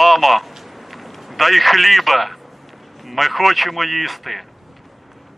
Мамо, дай хліба, ми хочемо їсти.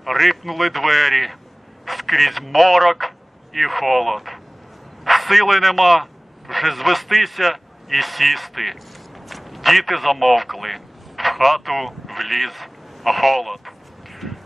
Рипнули двері, скрізь морок і холод. Сили нема вже звестися і сісти. Діти замовкли, в хату вліз голод.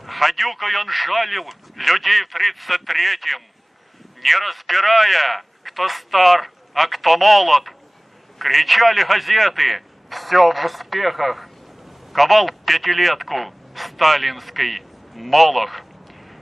Гадюкой он жалил людей в 33-м, не разбирая, кто стар, а кто молод. Кричали газеты, все в успехах. Ковал пятилетку сталинский молох.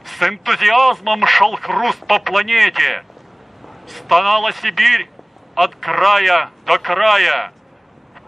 С энтузиазмом шел хруст по планете. Стонала Сибирь от края до края.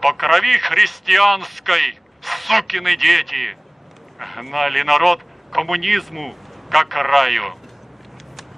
По крови христианской сукины дети гнали народ коммунизму, как раю.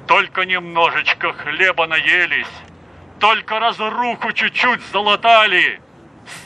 Только немножечко хлеба наелись, только разруху чуть-чуть залатали.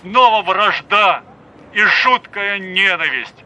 Снова вражда и жуткая ненависть.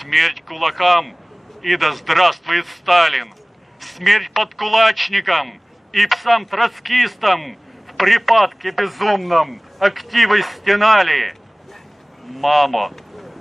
Смерть кулакам и да здравствует Сталин. Смерть подкулачникам и псам-троцкистам в припадке безумном активы стенали. Мамо,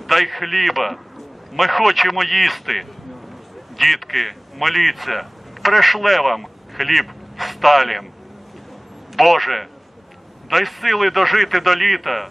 дай хліба, ми хочемо їсти. Дітки, моліться, пришле вам хліб Сталін. Боже, дай сили дожити до літа,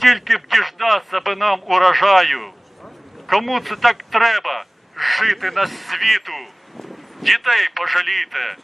тільки б діждаться би нам урожаю. Кому це так треба жити на світу? Дітей пожалійте,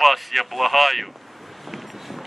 вас я благаю.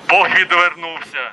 Бог відвернувся,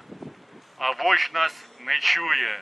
а вождь нас не чує.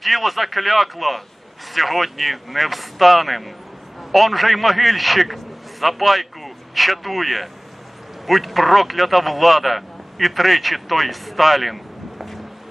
Тіло заклякло, сьогодні не встанем. Он же й могильщик за байку чатує. Будь проклята влада і тричі той Сталін.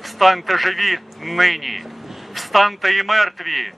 Встаньте живі нині, встаньте і мертві.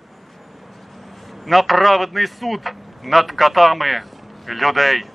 На праведний суд над катами людей,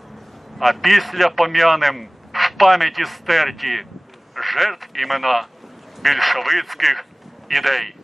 а після пом'янем в пам'яті стерті жертв імена більшовицьких ідей.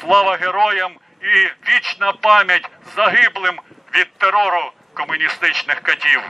Слава героям і вічна пам'ять загиблим від терору комуністичних катів.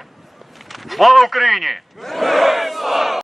Слава Україні!